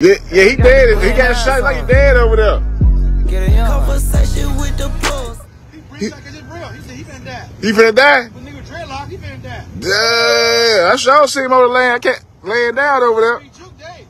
Yeah, yeah, he dead. He got shot like he dead over there. Get a conversation with the boss. He like it's real. He said he finna die. He finna die? But nigga dreadlock, he finna die. Yeah, I sure see him on the land. I can't laying down over there. Big Jook Day.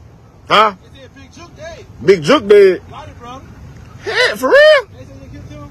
Huh? Big Jook Day. Big Jook dead. Got it, brother. Hey, for real? They said they killed him.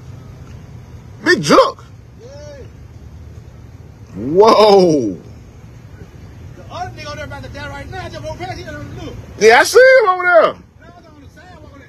Big Jook. Yeah. Whoa. The other nigga over there about to die right now. I just wrote past. He don't look. Yeah, I see him over there. It's on the sidewalk. there.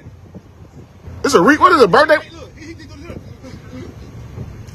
It's a re- what is it, a birthday? Hey, look. He, he, he, look.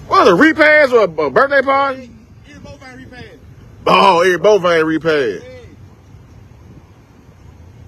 What is it, a repass or a, a birthday party? He both ain't repaid. Oh, here both ain't repaid. Hey.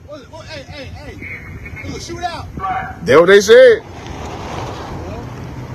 What, what, hey, hey, hey. Look, shoot out. That what they said.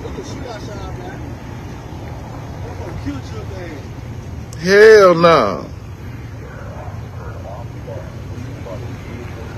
Look at shoot out shot, man. I'm gonna kill Jook Day. Hell no.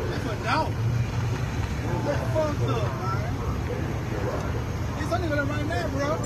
That's a doubt. That's fucked up, man. It's something gonna right now, bro.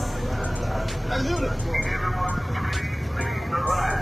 That's Luda.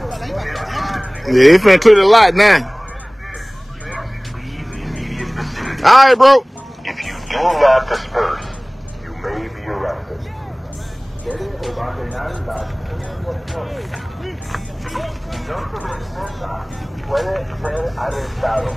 But they about to die. Yeah, he finna clear the lot now. All right, bro. If you do not disperse, you may be arrested. Puede ser arrestado.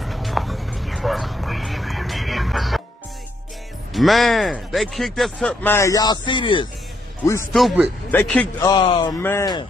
You must leave the immediate vicinity. Man, they kicked us to, man, y'all see this? We stupid. They kicked, oh man.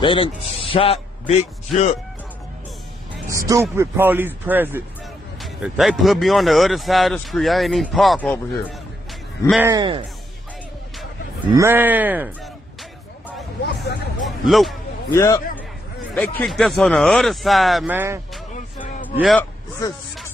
They done shot Big Jook. Stupid police present. If they put me on the other side of the street, I ain't even park over here. Man. Man. Look, yep. They kicked us on the other side, man. Yep.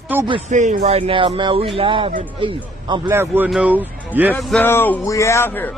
Stupid scene right now, man. We live in East. I'm Blackwood News. Yes, sir. We out here.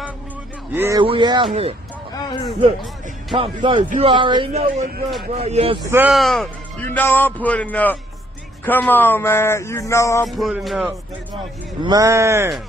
Yeah, we out here. Look, Tom Service, you already know what's up, bro. Yes, sir. You know I'm putting up. Come on, man. You know I'm putting up. Man.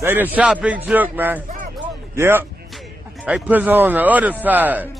They done shot Big Jook, man. Yep. They put us on the other side.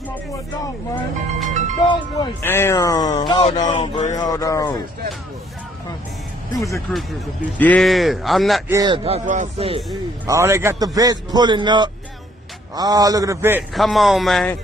Damn. Hold on, bro. Hold on. He was in crew crew. Yeah, I'm not. Yeah, that's what I said. Oh, they got the vets pulling up. Oh, look at the vet. Come on, man.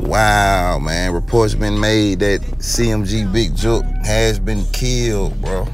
Wow, man. Reports been made that CMG Big Jook has been killed, bro.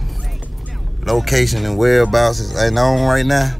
Location and whereabouts is unknown right now.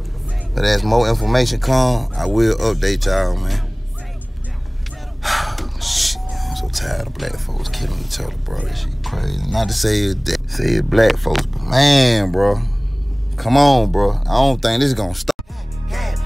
But as more information come, I will update y'all, man. Tired of black folks killing each other, bro. This shit crazy. Not to say it's that, say it's black folks, but man, bro. Come on, bro. I don't think this is gonna stop.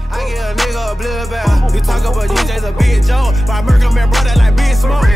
I get a nigga a blood bath. You talk about DJ's a big joke. My Merkel man brother like big smoke.